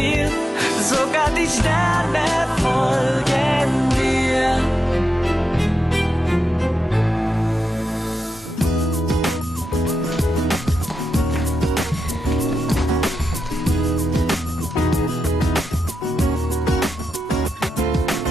dir, sogar die Sterne folgen dir.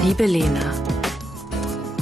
Liebe Lena,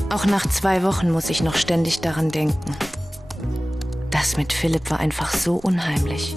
auch nach zwei Wochen muss ich noch ständig daran denken. Das mit Philipp war einfach so unheimlich.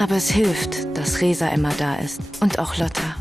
Aber es hilft, dass Resa immer da ist und auch Lotta.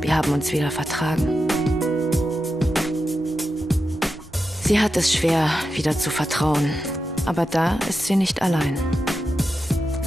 Wir haben uns wieder vertragen. Sie hat es schwer, wieder zu vertrauen, aber da ist sie nicht allein.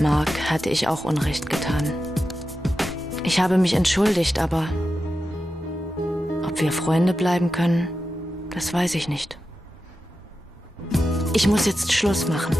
Mark hatte ich auch Unrecht getan. Ich habe mich entschuldigt, aber ob wir Freunde bleiben können, das weiß ich nicht. Ich muss jetzt Schluss machen.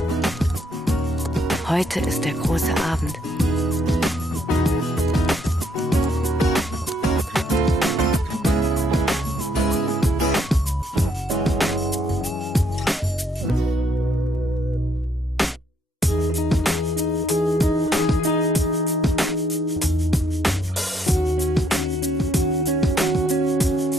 Heute ist der große Abend.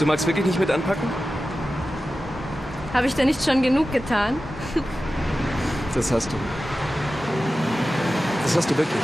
Du magst wirklich nicht mit anpacken? Habe ich da nicht schon genug getan? Das hast du. Das hast du wirklich.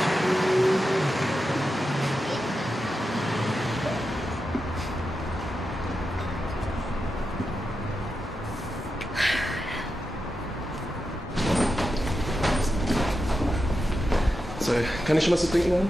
So, kann ich schon was zu trinken haben?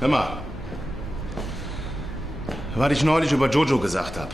Hör mal. Was ich neulich über Jojo gesagt habe,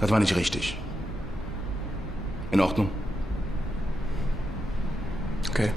das war nicht richtig. In Ordnung? Okay.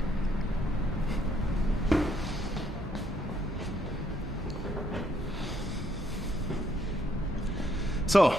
So,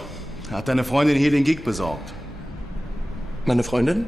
hat deine Freundin hier den Gig besorgt? Meine Freundin?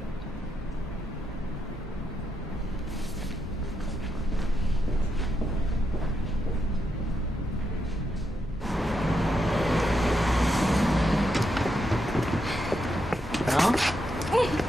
Ja?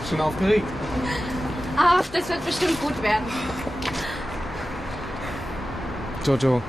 Schon aufgeregt. Ach, das wird bestimmt gut werden. Jojo.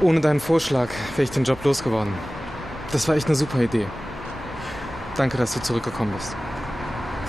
Ohne deinen Vorschlag wäre ich den Job losgeworden. Das war echt eine super Idee. Danke, dass du zurückgekommen bist.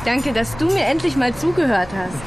Danke, dass du mir endlich mal zugehört hast.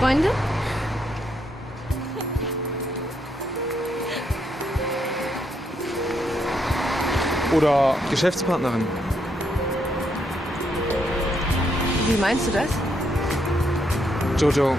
Freunde? Oder Geschäftspartnerin. Wie meinst du das? Jojo,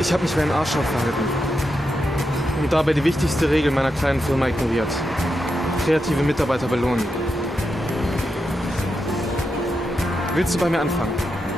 ich habe mich wie ein Arschloch verhalten. Und dabei die wichtigste Regel meiner kleinen Firma ignoriert. Kreative Mitarbeiter belohnen. Willst du bei mir anfangen?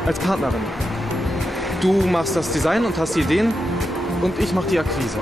Als Partnerin. Du machst das Design und hast die Ideen und ich mach die Akquise.